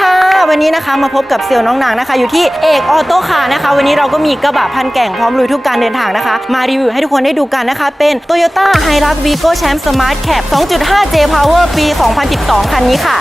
ค่ะ วันนี้นะคะมาพบกับเซลล์น้องนางนะคะ อยู่ที่เอกออโต้คานะคะ วันนี้เราก็มีกระบะพันแก่งพร้อมลุยทุกการเดินทางนะคะ มารีวิวให้ทุกคนได้ดูกันนะคะ เป็น Toyota h i l u x Vigo Champ Smart Cap 2.5 J Power ปี 2012 คันนี้ค่ะ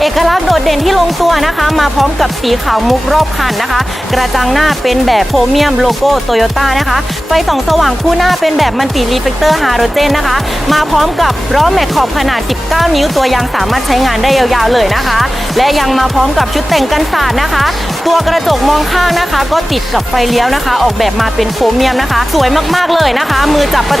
เอกลักษณ์โดดเด่นที่ลงตัวนะคะ มาพร้อมกับสีขาวมุกรอบคันนะคะ กระจังหน้าเป็นแบบโพรเมียมโลโก้โตโยต้านะคะ ไฟส่องสว่างคู่หน้าเป็นแบบมันติรีเฟกเตอร์ฮาโรเจนนะคะ มาพร้อมกับล้อแม็กขอบขนาด 19 นิ้วตัวยางสามารถใช้งานได้ยาวๆเลยนะคะ และยังมาพร้อมกับชุดแต่งกันศาสตร์นะคะ ตัวกระจกมองข้างนะคะ ก็ติดกับไฟเลี้ยวนะคะ ออกแบบมาเป็นโพรเมียมนะคะ สวยมากๆเลยนะคะ มือจับประ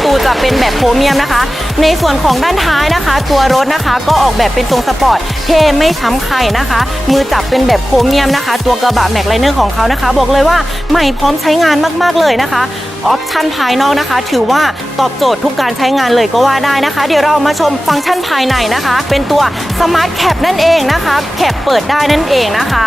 ตูจะเป็นแบบโพรเมียมนะคะ ในส่วนของด้านท้ายนะคะ ตัวรถนะคะก็ออกแบบเป็นทรงสปอร์ตเท่ไม่ช้ำใครนะคะ มือจับเป็นแบบโครเมียมนะคะ ตัวกระบะแม็กไลเนอร์ของเขานะคะ บอกเลยว่าใหม่พร้อมใช้งานมากๆเลยนะคะออปชั่นภายนอกนะคะ ถือว่า ตอบโจทย์ทุกการใช้งานเลยก็ว่าได้นะคะ เดี๋ยวเรามาชมฟังก์ชันภายในนะคะ เป็นตัวสมาร์ทแคปนั่นเองนะคะแคปเปิดได้นั่นเองนะคะ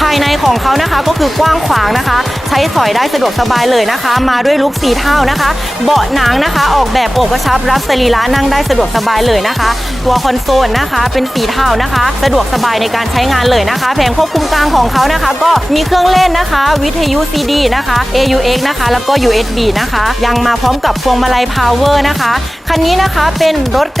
ภายในของเขานะคะก็คือกว้างขวางนะคะ ใช้สอยได้สะดวกสบายเลยนะคะ มาด้วยลุคสีเท่านะคะ เบาะหนังนะคะ ออกแบบโอบกระชับรับสรีระนั่งได้สะดวกสบายเลยนะคะ ตัวคอนโซลนะคะ เป็นสีเทานะคะ สะดวกสบายในการใช้งานเลยนะคะ แผงควบคุมกลางของเขานะคะ ก็มีเครื่องเล่นนะคะ วิทยุ CD นะคะ AUX นะคะ แล้วก็ USB นะคะ ยังมาพร้อมกับพวงมาลัย Power นะคะ คันนี้นะคะเป็นรถก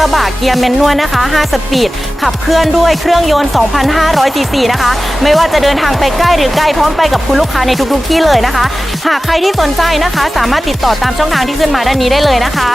ระบะเกียร์แมนนวลนะคะ 5 สปีด ขับเคลื่อนด้วยเครื่องยนต์ 2,500 ซีซีนะคะ ไม่ว่าจะเดินทางไปใกล้หรือไกลพร้อมไปกับคุณลูกค้าในทุกๆที่เลยนะคะ หากใครที่สนใจนะคะ สามารถติดต่อตามช่องทางที่ขึ้นมาด้านนี้ได้เลยนะคะ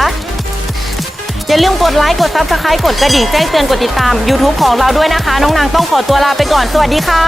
อย่าลืมกดไลค์กด Subscribe กดกระดิ่งแจ้งเตือนกดติดตาม YouTube ของเราด้วยนะคะ น้องนางต้องขอตัวลาไปก่อน สวัสดีค่ะ